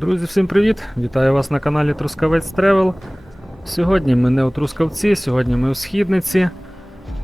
Друзі, всім привіт! Вітаю вас на каналі Трускавець Тревел. Сьогодні ми не у Трускавці, сьогодні ми у Східниці.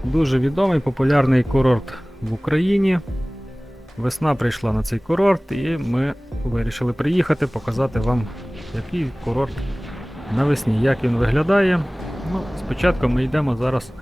Дуже відомий популярний курорт в Україні. Весна прийшла на цей курорт, і ми вирішили приїхати, показати вам, який курорт навесні, як він виглядає. Ну, спочатку ми йдемо зараз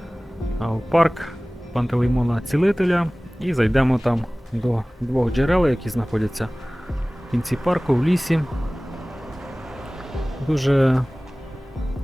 в парк Пантелеймона Цілителя і зайдемо там до двох джерел, які знаходяться в кінці парку в лісі. Дуже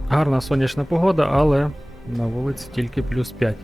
гарна сонячна погода, але на вулиці тільки плюс 5.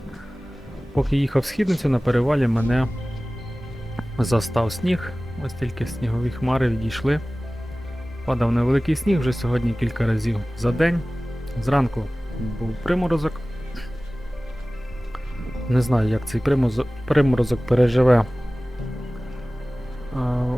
Поки їхав східницю, на перевалі мене застав сніг. Ось тільки снігові хмари відійшли. Падав невеликий сніг вже сьогодні кілька разів за день. Зранку був приморозок. Не знаю, як цей приморозок переживе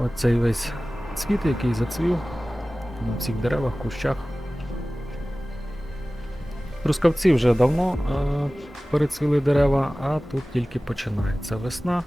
оцей весь цвіт, який зацвів на всіх деревах, кущах. Трускавці вже давно е, перецвіли дерева, а тут тільки починається весна,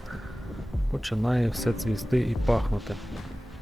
починає все цвісти і пахнути.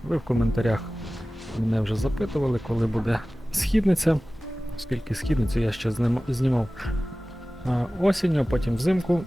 Ви в коментарях мене вже запитували, коли буде східниця, оскільки східницю я ще знімав е, осінню, потім взимку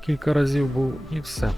кілька разів був і все.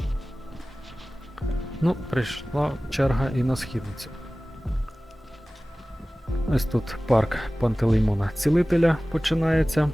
Ну, прийшла черга і на східницю. Ось тут парк Пантелеймона Цілителя починається.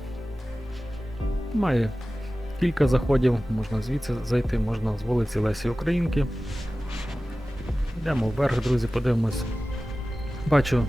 Має кілька заходів, можна звідси зайти, можна з вулиці Лесі Українки. Йдемо вверх, друзі, подивимось. Бачу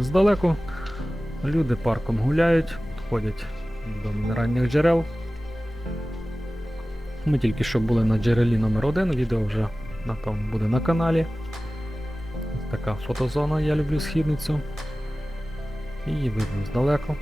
здалеку люди парком гуляють, ходять до мінеральних джерел. Ми тільки що були на джерелі номер 1 відео вже напевно буде на каналі. Ось така фотозона, я люблю східницю. Її видно здалеку.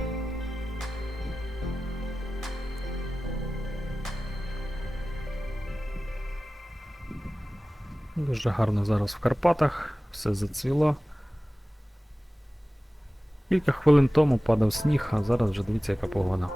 Дуже гарно зараз в Карпатах, все зацвіло. Кілька хвилин тому падав сніг, а зараз вже дивіться, яка погода.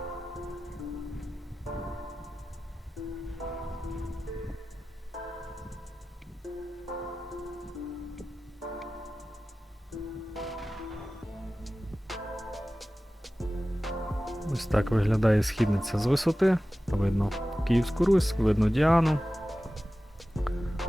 Ось так виглядає східниця з висоти. Видно Київську Русь, видно Діану.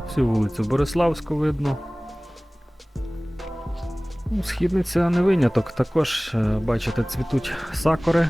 Всю вулицю Бориславську видно. Ну, Східниця не виняток. Також, е, бачите, цвітуть сакури.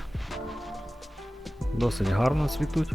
Досить гарно цвітуть.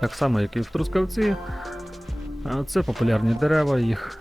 Так само, як і в Трускавці. Е, Це популярні дерева, їх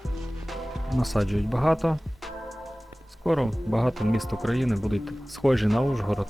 насаджують багато. Скоро багато міст України будуть схожі на Ужгород.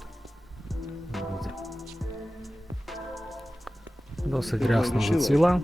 Досить рясно зацвіла.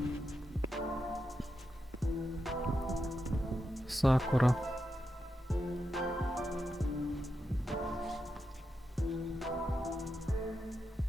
Сакура.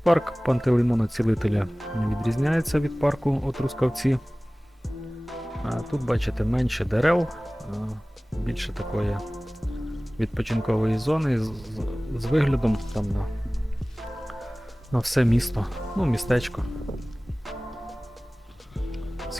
Парк Пантелеймона Цілителя не відрізняється від парку у Трускавці. Тут бачите менше дерев, більше такої відпочинкової зони з, з- з виглядом там на, на все місто, ну, містечко.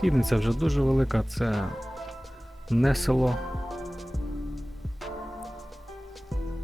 Східниця вже дуже велика, це не село.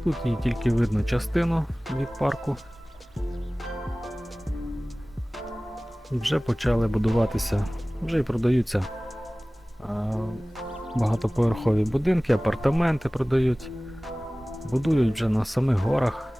Тут її тільки видно частину від парку. І вже почали будуватися, вже і продаються багатоповерхові будинки, апартаменти продають. Будують вже на самих горах,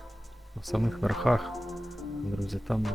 на самих верхах. Друзі, там.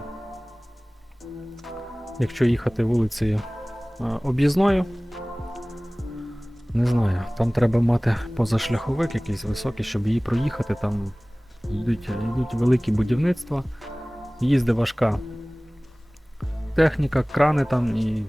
Якщо їхати вулицею об'їзною, не знаю, там треба мати позашляховик якийсь високий, щоб її проїхати. Там йдуть, йдуть великі будівництва, їздить важка техніка, крани там і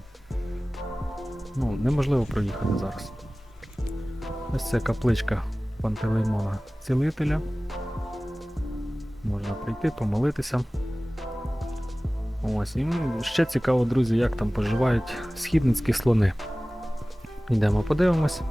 ну, неможливо проїхати зараз. Ось це капличка Пантелеймона Цілителя. Можна прийти, помолитися. Ось, і ще цікаво, друзі, як там поживають східницькі слони. Йдемо подивимось.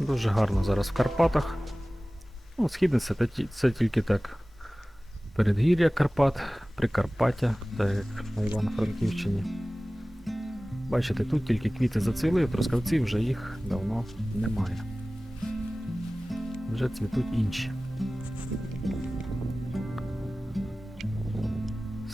Дуже гарно зараз в Карпатах. Ну, східниця це, це тільки так. Передгір'я Карпат, Прикарпаття, так як на Івано-Франківщині. Бачите, тут тільки квіти зацвіли, трускавці вже їх давно немає. Вже цвітуть інші.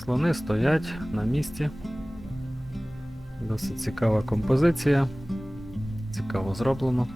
Слони стоять на місці. Досить цікава композиція. Цікаво зроблено.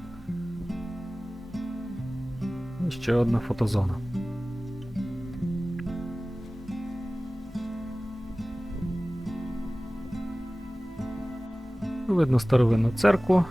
І ще одна фотозона. Видно старовинну церкву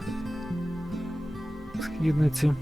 східниці.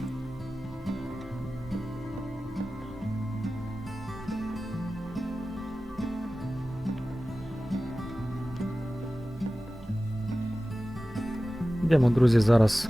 Йдемо, друзі, зараз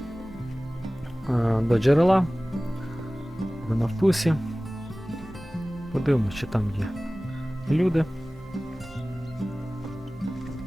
е, до джерела, до Нафтусі. Подивимося, чи там є люди.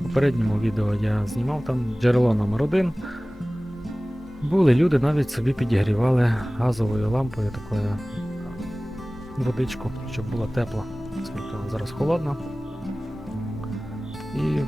В попередньому відео я знімав там джерело номер 1 Були люди, навіть собі підігрівали газовою лампою такою водичку, щоб була тепла, оскільки зараз холодна. І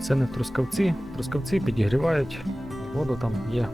це не трускавці. Трускавці підігрівають воду, там є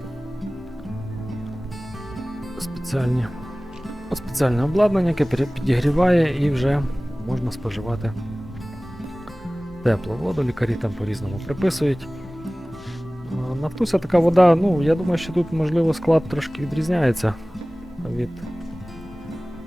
спеціальні, спеціальне обладнання, яке підігріває і вже можна споживати теплу воду. Лікарі там по-різному приписують. Нафтуся така вода, ну, я думаю, що тут, можливо, склад трошки відрізняється від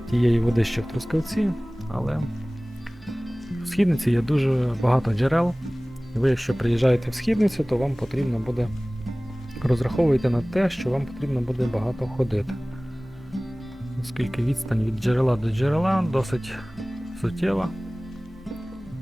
тієї води, що в Трускавці, але в східниці є дуже багато джерел. Ви, якщо приїжджаєте в східницю, то вам потрібно буде розраховуйте на те, що вам потрібно буде багато ходити. Оскільки відстань від джерела до джерела досить суттєва.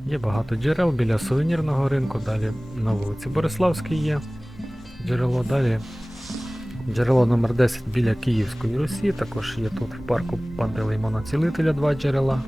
Є багато джерел біля сувенірного ринку, далі на вулиці Бориславській є джерело, далі джерело номер 10 біля Київської Русі, також є тут в парку Пантелеймона Цілителя два джерела.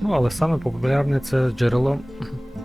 Ну, але саме популярне це джерело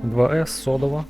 2С Содова,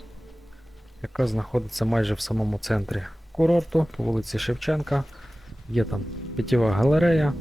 яка знаходиться майже в самому центрі курорту по вулиці Шевченка. Є там питєва галерея.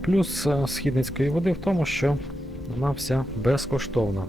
Плюс е, східницької води в тому, що вона вся безкоштовна.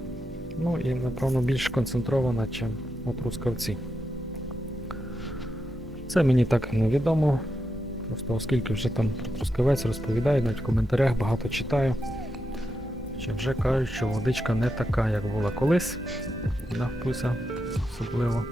Ну і, напевно, більш концентрована, ніж у Трускавці. Це мені так невідомо. Просто оскільки вже там про Трускавець розповідають, навіть в коментарях багато читаю. Що вже кажуть, що водичка не така, як була колись. На вкуса особливо.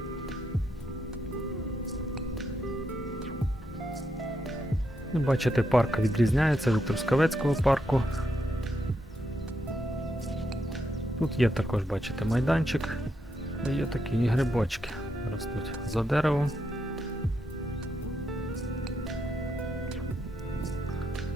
Бачите, парк відрізняється від Трускавецького парку. Тут є також, бачите, майданчик, і є такі грибочки. Ростуть за деревом.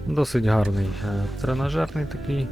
Досить гарний е, тренажерний такий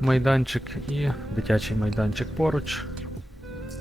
майданчик і дитячий майданчик поруч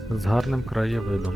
з гарним краєвидом.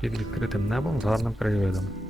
Під відкритим небом з гарним краєвидом.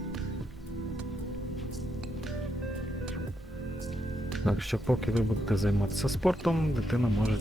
Так що поки ви будете займатися спортом, дитина може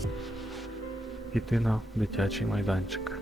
піти на дитячий майданчик.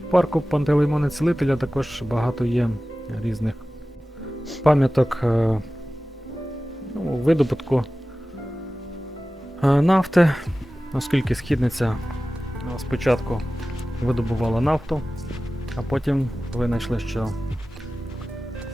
В парку Пантелеймона Цілителя також багато є різних пам'яток е, ну, видобутку е, нафти, оскільки східниця е, спочатку видобувала нафту, а потім винайшли, що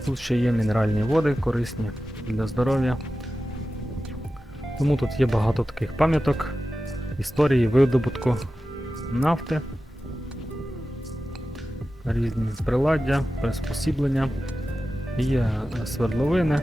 Тут ще є мінеральні води корисні для здоров'я. Тому тут є багато таких пам'яток, історії видобутку нафти, різні приладдя, приспосіблення, є е, свердловини,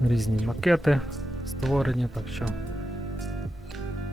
різні макети створені, так що.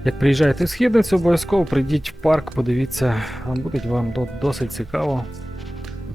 Як приїжджаєте в східницю, обов'язково прийдіть в парк, подивіться, буде вам досить цікаво.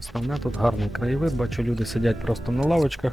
Основне тут гарний краєвид, бачу, люди сидять просто на лавочках,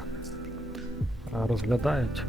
розглядають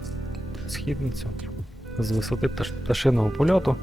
східницю з висоти пташ- пташиного польоту.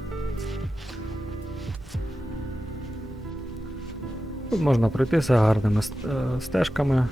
Тут можна пройтися гарними е, стежками.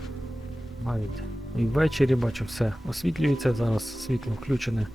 Навіть і ввечері бачу, все освітлюється. Зараз світло включене.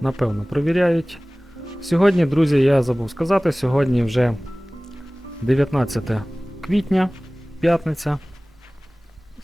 Напевно, провіряють. Сьогодні, друзі, я забув сказати, сьогодні вже 19 квітня, п'ятниця.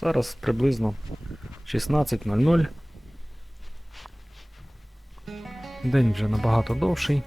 Зараз приблизно 16.00. День вже набагато довший.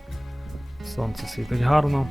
Сонце світить гарно.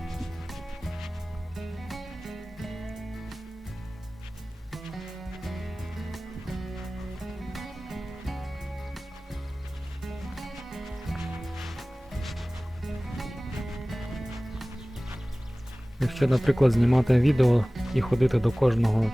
Якщо, наприклад, знімати відео і ходити до кожного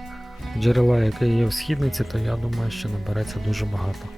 джерела, яке є в східниці, то я думаю, що набереться дуже багато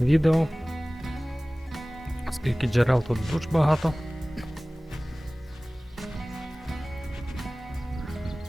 відео. Оскільки джерел тут дуже багато.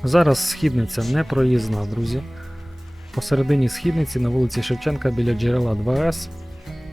Зараз східниця не проїзна, друзі. Посередині східниці на вулиці Шевченка біля джерела 2С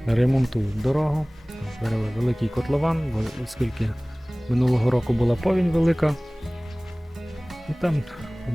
ремонтують дорогу. Вирили великий котлован, оскільки минулого року була повінь велика. І там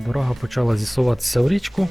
дорога почала зісуватися в річку,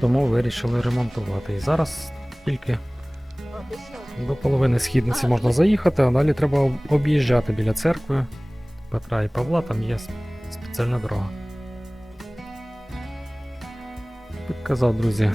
тому вирішили ремонтувати. І зараз тільки до половини східниці можна заїхати, а далі треба об'їжджати біля церкви Петра і Павла, там є спеціальна дорога. Підказав, друзі, е,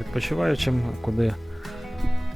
відпочиваючим, куди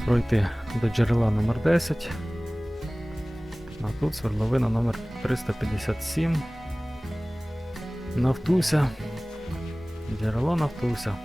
пройти до джерела номер 10 А тут свердловина номер 357. Нафтуся. Джерело Нафтуся.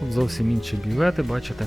Тут зовсім інші бювети, бачите.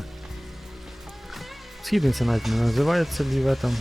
Східниця навіть не називається бюветом.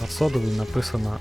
На содовій написано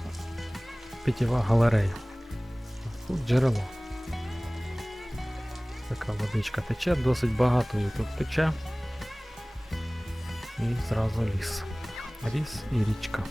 питєва галерея. А Тут джерело. Така водичка тече, досить багато її тут тече. І зразу ліс. Ліс і річка.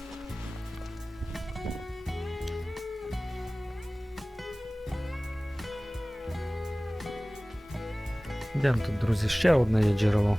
Йдемо тут, друзі, ще одне є джерело.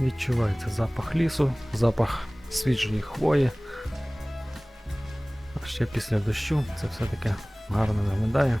Відчувається запах лісу, запах свіжої хвої. А ще після дощу це все таке гарно виглядає.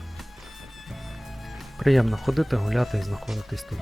Приємно ходити, гуляти і знаходитись тут.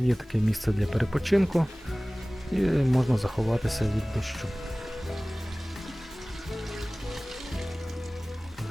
Є таке місце для перепочинку і можна заховатися від дощу.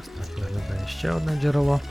Ось так виглядає ще одне джерело.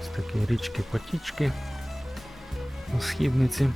Ось такі річки-потічки у східниці.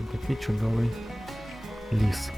І такий чудовий ліс.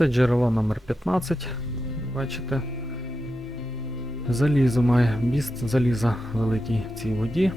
Це джерело номер 15 бачите. Залізо має міст заліза великий в цій воді.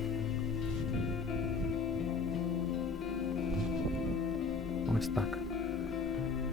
Ось так.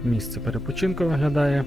Місце перепочинку виглядає.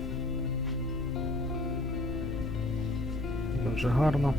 Дуже гарно.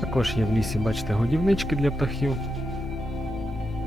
Також є в лісі, бачите, годівнички для птахів.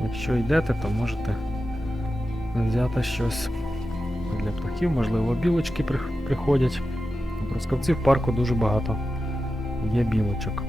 Якщо йдете, то можете взяти щось для птахів, можливо, білочки приходять. У в парку дуже багато є білочок.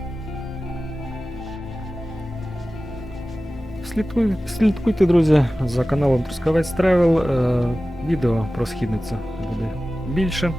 Слідкуй, слідкуйте, друзі, за каналом Трускавець Тревел. Е, відео про східницю буде більше.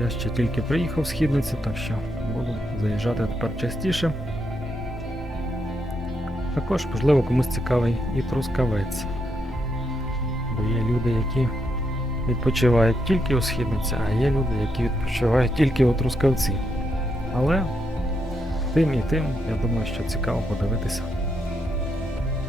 Я ще тільки приїхав з східниці, так що буду заїжджати тепер частіше. Також, можливо, комусь цікавий і трускавець. Бо є люди, які відпочивають тільки у східниці, а є люди, які відпочивають тільки у трускавці. Але тим і тим, я думаю, що цікаво подивитися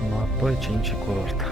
на той чи інший курорт.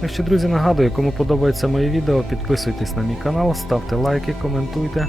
Так що, друзі, нагадую, кому подобається моє відео, підписуйтесь на мій канал, ставте лайки, коментуйте.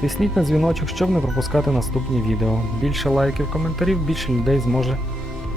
Тисніть на дзвіночок, щоб не пропускати наступні відео. Більше лайків, коментарів, більше людей зможе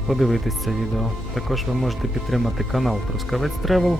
подивитись це відео. Також ви можете підтримати канал Трускавець Тревел.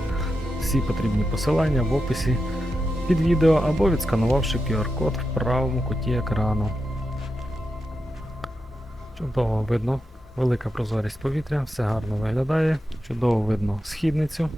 Всі потрібні посилання в описі під відео або відсканувавши QR-код в правому куті екрану. Чудово видно, велика прозорість повітря, все гарно виглядає, чудово видно східницю.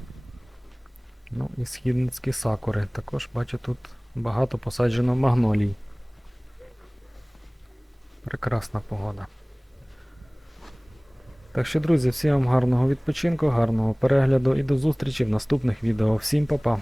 Ну і східницькі сакури. Також бачу тут багато посаджено магнолій. Прекрасна погода. Так що, друзі, всім вам гарного відпочинку, гарного перегляду і до зустрічі в наступних відео. Всім па-па!